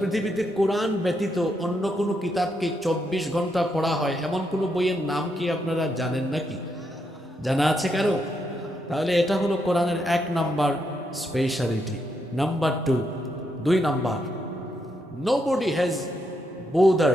পৃথিবীতে কোরআন ব্যতীত অন্য কোনো কিতাবকে চব্বিশ ঘণ্টা পড়া হয়, এমন কোনো বইয়ের নাম কি আপনারা জানেন নাকি? জানা আছে কারও? তাহলে এটা হলো কোরআনের এক নাম্বার স্পেশালিটি নাম্বার টু দুই number nobody has bother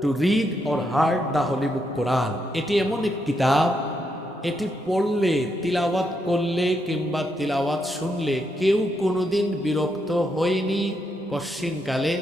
to read or heard the holy book Quran এটি এমন এক কিতাব, এটি পড়লে, তিলাওয়াত করলে কিংবা তিলাওয়াত শুনলে কেউ কোনোদিন বিরক্ত হয়নি কশ্চিনকালে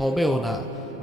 হবেও না।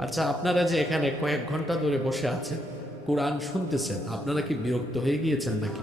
আচ্ছা আপনারা যে এখানে কয়েক ঘণ্টা ধরে বসে আছেন, কোরআন শুনতেছেন, আপনারা কি বিরক্ত হয়ে গিয়েছেন নাকি?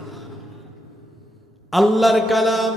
আল্লাহর কালাম,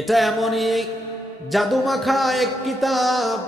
এটা এমনই জাদুমাখা এক কিতাব।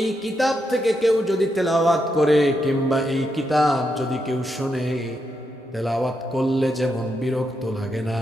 এই কিতাব থেকে কেউ যদি তেলাওয়াত করে, কিংবা এই কিতাব যদি কেউ শোনে, তেলাওয়াত করলে যেমন বিরক্ত লাগে না,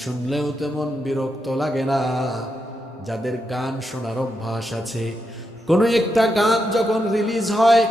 শুনলেও তেমন বিরক্ত লাগে না। যাদের গান শোনার অভ্যাস আছে। কোনো একটা গান যখন রিলিজ হয়,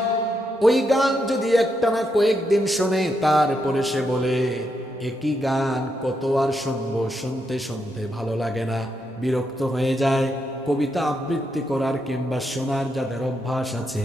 ওই গান যদি একটা না কয়েকদিন শোনে, তারপরে সে বলে, একই গান কত আর শুনব, শুনতে শুনতে ভালো লাগে না। বিরক্ত হয়ে যায়। কবিতা আবৃত্তি করার কিংবা শোনার যাদের অভ্যাস আছে,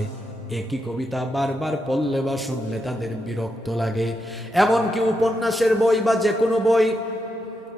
একই কবিতা বারবার পড়লে বা শুনলে তাদের বিরক্ত লাগে। এমনকি উপন্যাসের বই বা যে কোনো বই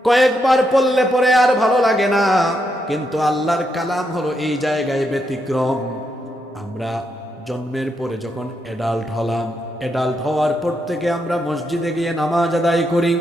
কয়েকবার পড়লে পরে আর ভালো লাগে না। কিন্তু আল্লাহর কালাম হলো এই জায়গায় ব্যতিক্রম। আমরা জন্মের পরে যখন অ্যাডাল্ট হলাম অ্যাডাল্ট হওয়ার পর থেকে আমরা মসজিদে গিয়ে নামাজ আদায় করি।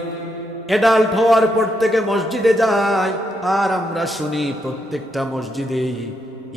অ্যাডাল্ট হওয়ার পর থেকে মসজিদে যাই, আর আমরা শুনি প্রত্যেকটা মসজিদেই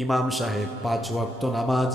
ইমাম সাহেব পাঁচ ওয়াক্ত নামাজ,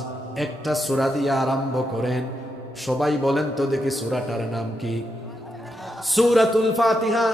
একটা সুরা দিয়ে আরম্ভ করেন। সবাই বলেন তো দেখি সুরাটার নাম কি? সূরাতুল ফাতিহা।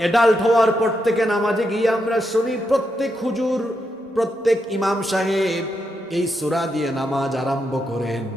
এডাল্ট হওয়ার পর থেকে নামাজে গিয়ে আমরা শুনি প্রত্যেক হুজুর, প্রত্যেক ইমাম সাহেব এই সূরা দিয়ে নামাজ আরম্ভ করেন।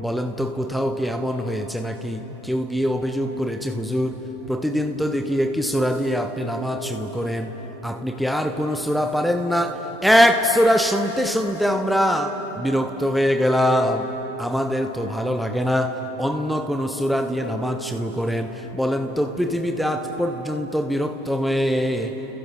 বলেন তো, কোথাও কি এমন হয়েছে নাকি? কেউ গিয়ে অভিযোগ করেছে, হুজুর, প্রতিদিন তো দেখি একই সূরা দিয়ে আপনি নামাজ শুরু করেন। আপনি কি আর কোনো সূরা পারেন না? এক সূরা শুনতে শুনতে আমরা বিরক্ত হয়ে গেলাম। আমাদের তো ভালো লাগে না। অন্য কোনো সুরা দিয়ে নামাজ শুরু করেন। বলেন তো, পৃথিবীতে আজ পর্যন্ত বিরক্ত হয়ে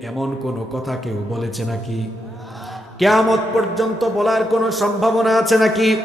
এমন কোনো কথা কেউ বলেছে নাকি? কেয়ামত পর্যন্ত বলার কোনো সম্ভাবনা আছে নাকি?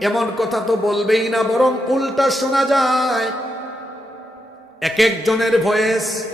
এমন কথা তো বলবেই না, বরং উল্টা শোনা যায়। এক একজনের ভয়েস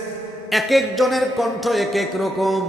এক একজনের কণ্ঠ এক এক রকম।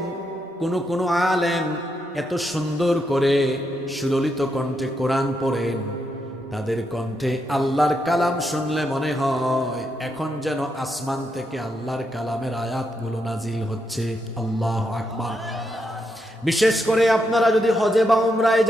কোন কোন আলেম এত সুন্দর করে সুললিত কণ্ঠে কোরআন পড়েন। তাদের কণ্ঠে আল্লাহর কালাম শুনলে মনে হয়, এখন যেন আসমান থেকে আল্লাহর কালামের আয়াতগুলো নাজিল হচ্ছে। আল্লাহ আকবার। বিশেষ করে আপনারা যদি হজে বা উমরায়